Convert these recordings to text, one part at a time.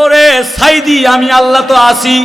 ওরে সাইদি, আমি আল্লাহ তো আসি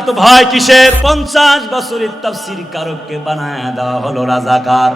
এত ভয় কিসের? পঞ্চাশ বছরের তাফসির কারককে বানায় দেওয়া হলো রাজাকার,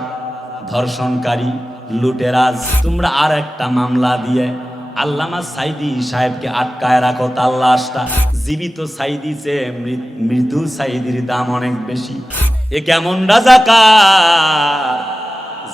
ধর্ষণকারী, লুটেরাজ। তোমরা আর একটা মামলা দিয়ে আল্লামা সাইদি সাহেবকে আটকায় রাখো তার লাশটা। জীবিত সাইদি চেয়ে মৃদু সাইদির দাম অনেক বেশি। এ কেমন রাজাকার?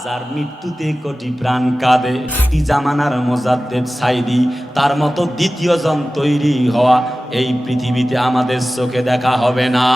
যার মৃত্যুতে কোটি প্রাণ কাঁদে কি জামানার মোজাদ্দেদ সাইদি, তার মতো দ্বিতীয় জন তৈরি হওয়া এই পৃথিবীতে আমাদের চোখে দেখা হবে না।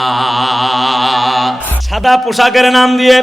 সাদা পোশাকের নাম দিয়ে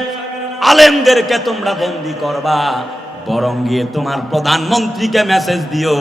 আলেমদেরকে তোমরা বন্দি করবা, বরং গিয়ে তোমার প্রধানমন্ত্রীকে মেসেজ দিও,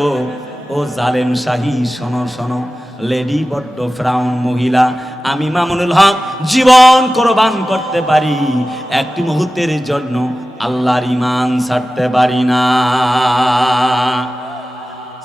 ও জালেম শাহী, শোনো শোনো লেডি, বড্ড ফ্রাউন মহিলা। আমি মামুনুল হক, জীবন কোরবান করতে পারি। একটি মুহূর্তের জন্য আল্লাহর ইমান ছাড়তে পারি না।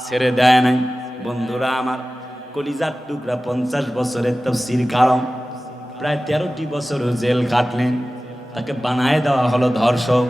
ছেড়ে দেয় নাই। বন্ধুরা আমার, কলিজার টুকরা পঞ্চাশ বছরের তফসির কারণ। প্রায় তেরোটি বছরও জেল কাটলেন। তাকে বানায় দেওয়া হলো ধর্ষক।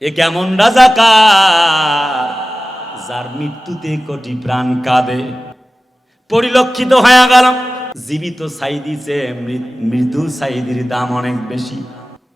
এ কেমন রাজাকার, যার মৃত্যুতে কোটি প্রাণ কাঁদে। পরিলক্ষিত হয়ে গেল জীবিত সাইদি চেয়ে মৃদু সাইদির দাম অনেক বেশি।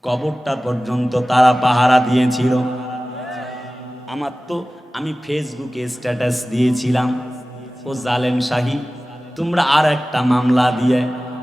কবরটা পর্যন্ত তারা পাহারা দিয়েছিল। আমার তো, আমি ফেসবুকে স্ট্যাটাস দিয়েছিলাম। ও জালেম শাহী, তোমরা আর একটা মামলা দিয়ে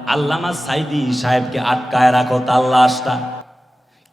আল্লামা সাইদি সাহেবকে আটকায় রাখো তার লাশটা।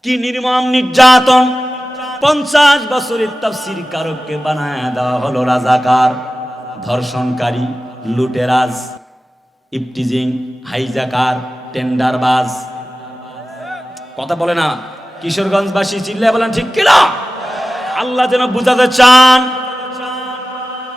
কি নির্মম নির্যাতন! পঞ্চাশ বছরের তাফসির কারককে বানায় দেওয়া হলো রাজাকার, ধর্ষণকারী লুটেরাজ, ইপটিজিং, হাইজাকার, টেন্ডারবাজ। কথা বলে না, কিশোরগঞ্জবাসী চিল্লে বলেন, ঠিক কিনা? আল্লাহ যেন বুঝাতে চান।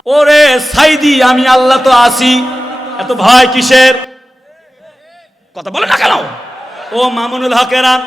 ওরে সাইদি, আমি আল্লাহ তো আসি। এত ভয় কিসের? কথা বলে না কেন? ও মামুনুল হকেরা,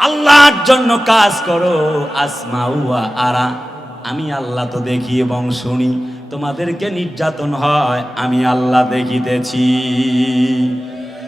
আল্লাহর জন্য কাজ করো আসমাউয়া আরা। আমি আল্লাহ তো দেখি এবং শুনি। তোমাদেরকে নির্যাতন হয়, আমি আল্লাহ দেখিতেছি।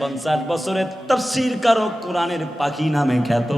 পঞ্চাশ বছরের তফসির কারও কোরআনের পাখি নামে খ্যাত,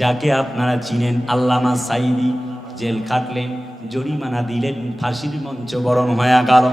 যাকে আপনারা চিনেন আল্লামা সাইদি। জেল খাটলেন, জরিমানা দিলেন, ফাঁসির মঞ্চ বরণ হয়ে গেল।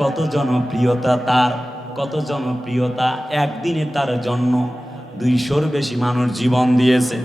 কত জনপ্রিয়তা তার, কত জনপ্রিয়তা একদিনে তার জন্য দুইশোর বেশি মানুষ জীবন দিয়েছে।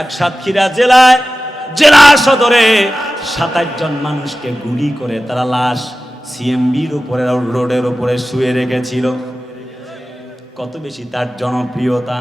এক সাতক্ষীরা জেলায়, জেলা সদরে সাতাশ জন মানুষকে গুলি করে তারা লাশ সিএমবির উপরে রোডের উপরে শুয়ে রেখেছিল। কত বেশি তার জনপ্রিয়তা।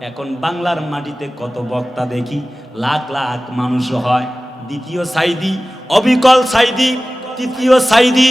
এখন বাংলার মাটিতে কত বক্তা দেখি, লাখ লাখ মানুষ হয়। দ্বিতীয় সাইদি, অবিকল সাইদি, তৃতীয় সাইদি।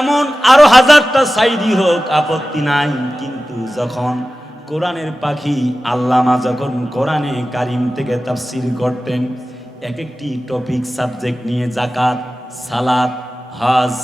এমন আরও হাজারটা সাইদি হোক, আপত্তি নাই। কিন্তু যখন কোরআনের পাখি আল্লামা যখন কোরআনে কারিম থেকে তাফসির করতেন এক একটি টপিক সাবজেক্ট নিয়ে জাকাত, সালাত, হাজ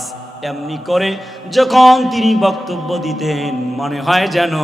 এমনি করে যখন তিনি বক্তব্য দিতেন, মনে হয় যেন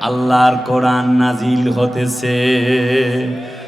আল্লাহর কোরআন নাজিল হতেছে।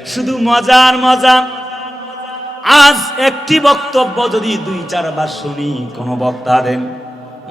শুধু মজার মজা, আজ একটি বক্তব্য যদি দুই চারবার শুনি কোনো বক্তা দেন,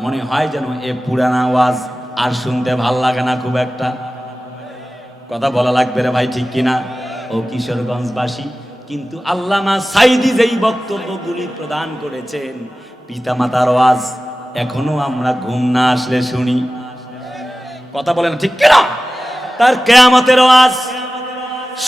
মনে হয় যেন এ পুরানা আওয়াজ আর শুনতে ভালো লাগে না খুব একটা। কথা বলা লাগবে রে ভাই, ঠিক কিনা? ও কিশোরগঞ্জবাসী। কিন্তু আল্লামা সাইদি যেই বক্তব্যগুলি প্রদান করেছেন, পিতামাতার আওয়াজ এখনও আমরা ঘুম না আসলে শুনি। কথা বলেন ঠিক কিনা? তার কেয়ামতের আওয়াজ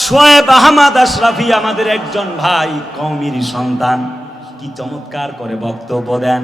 শোয়েব আহমদ আশরাফি আমাদের একজন ভাই কৌমির সন্তান, কি চমৎকার করে বক্তব্য দেন।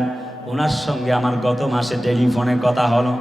ওনার সঙ্গে আমার গত মাসে টেলিফোনে কথা হলো।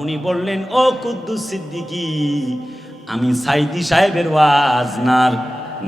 উনি বললেন, ও কুদ্দুস সিদ্দিকি, আমি সাইদি সাহেবের ওয়াজ না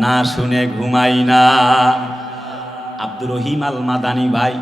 না শুনে ঘুমাই না। আব্দুর রহিম আল মাদানি ভাই,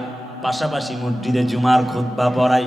পাশাপাশি মসজিদে জুমার খুতবা পড়াই।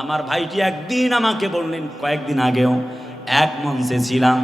আমার ভাইটি একদিন আমাকে বললেন, কয়েকদিন আগেও, এক মঞ্চে ছিলাম,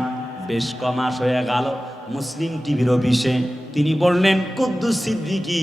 বেশ কমাস হয়ে গেল, মুসলিম টিভির অফিসে। তিনি বললেন, কুদ্দুস সিদ্দিকি,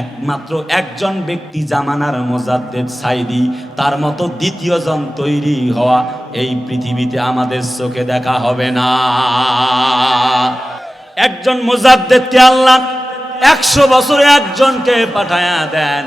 একমাত্র একজন ব্যক্তি জামানার মোজাদ্দেদ সাইদি, তার মতো দ্বিতীয় জন তৈরি হওয়া এই পৃথিবীতে আমাদের চোখে দেখা হবে না। একজন মোজাদ্দেদকে আল্লাহ একশো বছরে একজনকে পাঠায়া দেন।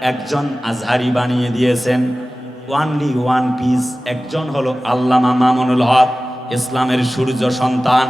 একজন আজহারি বানিয়ে দিয়েছেন। ওয়ানলি ওয়ান পিস একজন হলো আল্লামা মামুনুল হক, ইসলামের সূর্য সন্তান।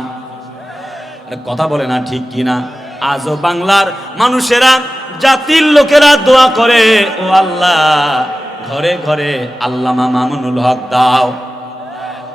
কথা বলে না ঠিক কিনা আজও বাংলার মানুষেরা, জাতির লোকেরা দোয়া করে, ও আল্লাহ, ঘরে ঘরে আল্লামা মামুনুল হক দাও।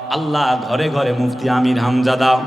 আল্লাহ, ঘরে ঘরে মুফতি আমির হামজা দাও।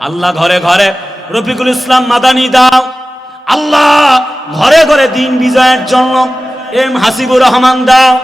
আল্লাহ ঘরে ঘরে। রফিকুল ইসলাম মাদানি, দাও। আল্লাহ ঘরে ঘরে দিন বিজয়ের জন্য। এম হাসিবুর রহমান, দাও।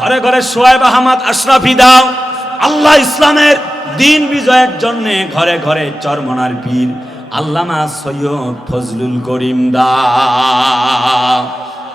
ঘরে ঘরে সোয়েব আহমদ আশরাফি, দাও। আল্লাহ ইসলামের দিন বিজয়ের জন্য ঘরে ঘরে চরমনার পীর আল্লামা সৈয়দ ফজলুল করিম, দাও।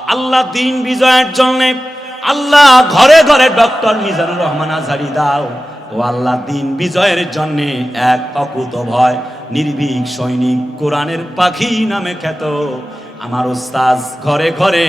আল্লাহ দিন বিজয়ের জন্য। আল্লাহ ঘরে ঘরে ডক্টর মিজানুর রহমান আজহারি দাও। ও আল্লাহ দিন বিজয়ের জন্য এক অকুত ভয়, নির্ভীক সৈনিক কোরআনের পাখি নামে খ্যাত। আমার ওস্তাজ ঘরে ঘরে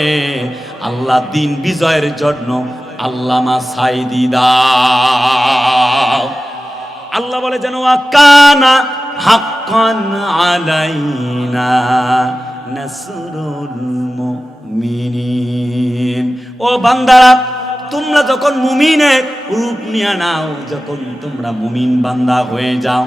আল্লাহ দিন বিজয়ের জন্য আল্লামা সাইদি দাও। আল্লাহ বলে যেন কানা হাক্কান আলাইনা নাসরুল মুমিনিন। ও বান্দারা তোমরা যখন মুমিনের রূপ নিয়ে নাও, যখন তোমরা মুমিন বান্দা হয়ে যাও,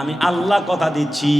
আমি আল্লাহ কথা দিচ্ছি,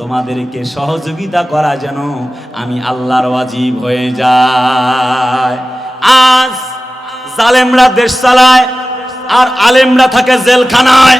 তোমাদেরকে সহযোগিতা করা যেন আমি আল্লাহর ওয়াজিব হয়ে যায়। আজ জালেমরা দেশ চালায়, আর আলেমরা থাকে জেলখানায়।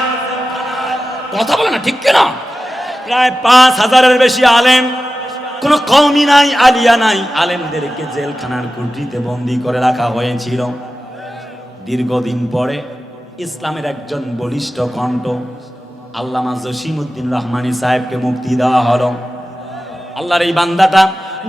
কথা বলে না, ঠিক কিনা? প্রায় পাঁচ হাজারের বেশি আলেম, কোনো কমই নাই, আলিয়া নাই। আলেমদেরকে জেলখানার কুটিতে বন্দি করে রাখা হয়েছিল। দীর্ঘদিন পরে ইসলামের একজন বলিষ্ঠ কণ্ঠ, আল্লামা জসিমউদ্দিন রহমানী সাহেবকে মুক্তি দেওয়া হলো। আল্লাহর এই বান্দাটা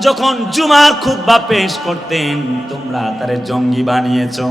যখন জুমার খুতবা পেশ করতেন, তোমরা তারে জঙ্গি বানিয়েছো।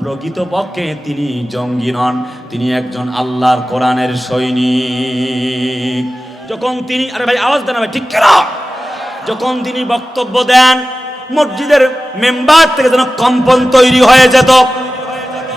প্রকৃতপক্ষে তিনি জঙ্গি নন, তিনি একজন আল্লাহর কোরআনের সৈনিক। যখন তিনি, আরে ভাই, আওয়াজ দেন ভাই, ঠিক কেনা? যখন তিনি বক্তব্য দেন, মসজিদের মেম্বার থেকে যেন কম্পন তৈরি হয়ে যেত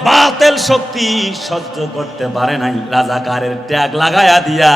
বাতেল শক্তি সহ্য করতে পারে নাই। রাজাকারের ট্যাগ লাগায়া দিয়া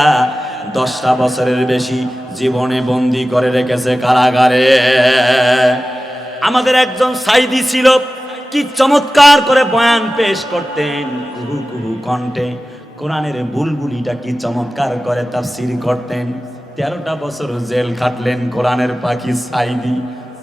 দশটা বছরের বেশি জীবনে বন্দি করে রেখেছে কারাগারে। আমাদের একজন সাইদি ছিল, কি চমৎকার করে বয়ান পেশ করতেন কুহু কুহু কণ্ঠে। কোরআনের বুলবুলিটা কি চমৎকার করে তাফসির করতেন। তেরোটা বছর জেল খাটলেন কোরআনের পাখি সাইদি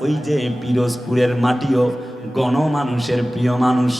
ওই যে পিরোজপুরের মাটিও গণমানুষের প্রিয় মানুষ।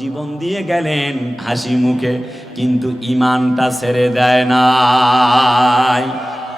জীবন দিয়ে গেলেন হাসি মুখে, কিন্তু ইমানটা ছেড়ে দেয় নাই।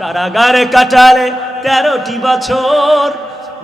কারাগারে কাটালে তেরোটি বছর,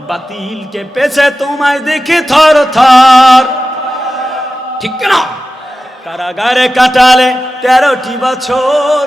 বাতিলকে পেছে তোমায় দেখে থর থর। ঠিক না কারাগারে কাটালে তেরোটি বছর,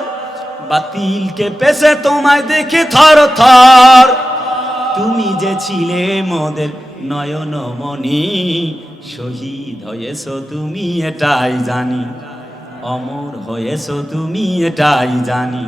বাতিলকে পেছে তোমায় দেখে থর থর। তুমি যে ছিলে মোদের নয়ন মনি শহীদ হয়েছ তুমি এটাই জানি। অমর হয়েছ তুমি এটাই জানি।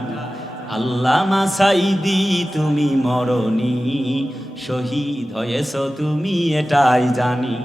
আল্লামা সাইদি তুমি মরণি, শহীদ হয়েছ তুমি এটাই জানি।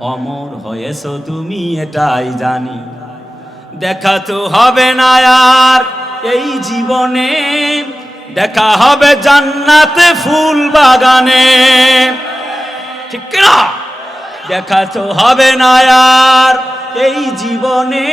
অমর হয়েছ তুমি এটাই জানি। দেখা তো হবে না আর এই জীবনে, দেখা হবে জান্নাতে ফুল বাগানে। ঠিক না দেখা তো হবে না আর এই জীবনে।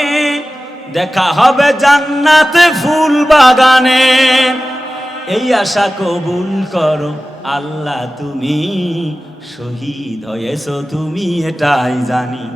দেখা হবে জান্নাতে ফুল বাগানে। এই আশা কবুল করো, আল্লাহ তুমি শহীদ হয়েছ, তুমি এটাই জানি।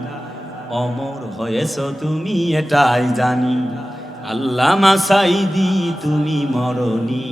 অমর হয়েছ, তুমি এটাই জানি। আল্লাহ সাইদি তুমি মরণি।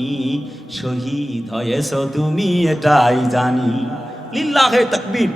শহীদ হয়েছ, তুমি এটাই জানি। lillahi takbir.